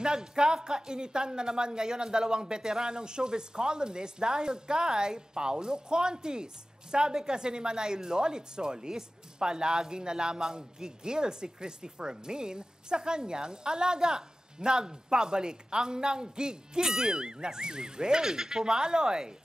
Nagkakainitan na naman ngayon ang dalawang veteranong showbiz columnist dahil kay Paulo Contis. Sabi kasi ni Manay Lolit Solis, palaging na lamang gigil si Christopher Min sa kanyang alaga. Nagbabalik ang nanggigigil na si Ray Pumaloy.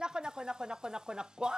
Nako, nako, nako, nako, nako, nako.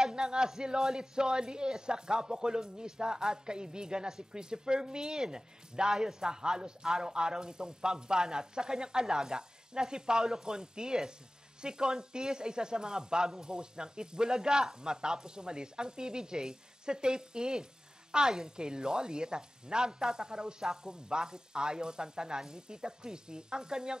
Pumalag na nga si Lolit Soli sa kapwa-kolumnista at kaibigan na si Christopher Min dahil sa halos araw-araw nitong pagbanat sa kanyang alaga na si Paulo Contis. Si Contis ay isa sa mga bagong host ng Itbulaga matapos umalis ang TVJ sa Tape Inc. Ayon kay Lolit, nagtataka raw siya kung bakit ayaw tantanan ni Tita Christy ang kanyang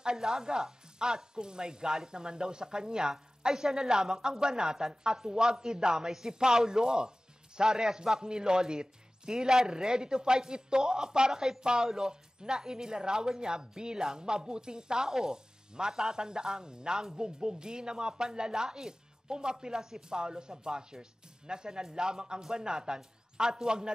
alaga at kung may galit naman daw sa kanya ay siya na lamang ang banatan at huwag idamay si Paulo. Sa resback ni Lolit, tila ready to fight ito para kay Paulo na inilarawan niya bilang mabuting tao. Matatandaang nang bugbugi ng mga panlalait, umapila si Paulo sa bashers na siya na lamang ang banatan at huwag na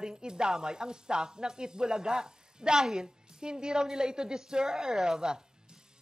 ring idamay ang staff ng Itbulaga dahil hindi raw nila ito deserve.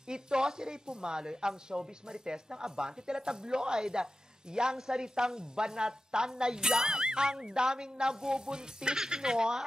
Ito si Ray Pumaloy, ang showbiz marites ng Abante Teletabloid. Yang salitang banatan na yan, ang daming nabubuntis, no?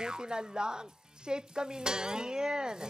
Buti na lang, safe kami ni Ian.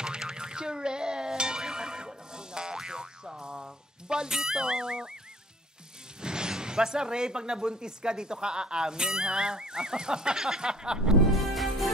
Chiren! Balito! Basta Ray, pag nabuntis ka, dito ka aamin, ha?